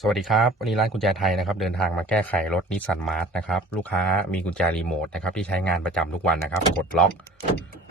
สวัสดีครับ วันนี้ร้านกุญแจไทยนะครับ เดินทางมาแก้ไขรถนิสสันมาร์ทนะครับ ลูกค้ามีกุญแจรีโมทนะครับที่ใช้งานประจำทุกวันนะครับ กดล็อก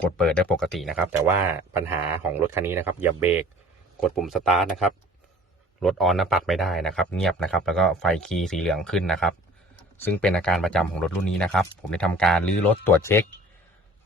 กดเปิดได้ปกตินะครับ แต่ว่าปัญหาของรถคันนี้นะครับอย่าเบรกกดปุ่มสตาร์ทนะครับรถออนน้ำปัดไม่ได้นะครับ เงียบนะครับ แล้วก็ไฟคีย์สีเหลืองขึ้นนะครับ ซึ่งเป็นอาการประจำของรถรุ่นนี้นะครับ ผมได้ทำการรื้อรถตรวจเช็ค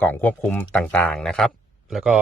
กล่องควบคุมต่างๆนะครับ แล้วก็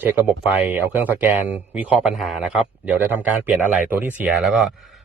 เช็คระบบไฟ เอาเครื่องสแกนวิเคราะห์ปัญหานะครับ เดี๋ยวจะทำการเปลี่ยนอะไหล่ตัวที่เสีย แล้วก็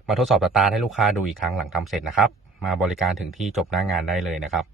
มาทดสอบสตาร์ทให้ลูกค้าดูอีกครั้งหลังทำเสร็จนะครับ มาบริการถึงที่จบหน้างงานได้เลยนะครับ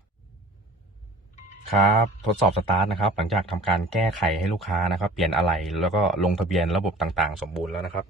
ครับทดสอบสตาร์ทนะครับ หลังจากทำการแก้ไขให้ลูกค้านะครับ เปลี่ยนอะไหล่แล้วก็ลงทะเบียนระบบต่างๆ สมบูรณ์แล้วนะครับ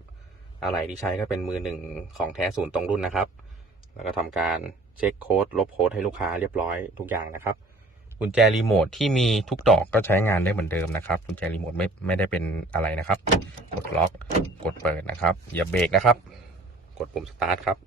อะไหล่ที่ใช้ก็เป็นมือหนึ่งของแท้ศูนย์ตรงรุ่นนะครับ แล้วก็ทำการเช็คโค้ดลบโค้ดให้ลูกค้าเรียบร้อยทุกอย่างนะครับ กุญแจรีโมทที่มีทุกดอกก็ใช้งานได้เหมือนเดิมนะครับกุญแจรีโมทไม่ไม่ได้เป็นอะไรนะครับ กดล็อกกดเปิดนะครับ อย่าเบรกนะครับ กดปุ่มสตาร์ทครับ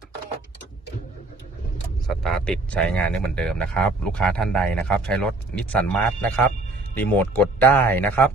สตาร์ติดใช้งานได้เหมือนเดิมนะครับ ลูกค้าท่านใดนะครับ ใช้รถนิสสันมาร์ทนะครับรีโมทกดได้นะครับ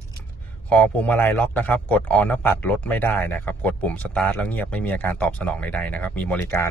คอพวงมาลัยล็อกนะครับ กดออนน้ำปัดรถไม่ได้นะครับ กดปุ่มสตาร์ทแล้วเงียบไม่มีอาการตอบสนองใดๆนะครับ มีบริการ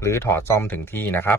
หรือถอดซ่อมถึงที่นะครับ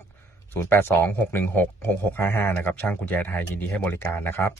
0826166655 นะครับ ช่างกุญแจไทยยินดีให้บริการนะครับ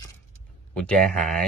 กุญแจหาย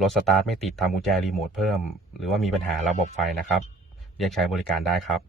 รถสตาร์ทไม่ติดทำกุญแจรีโมทเพิ่ม หรือว่ามีปัญหาระบบไฟนะครับ เรียกใช้บริการได้ครับ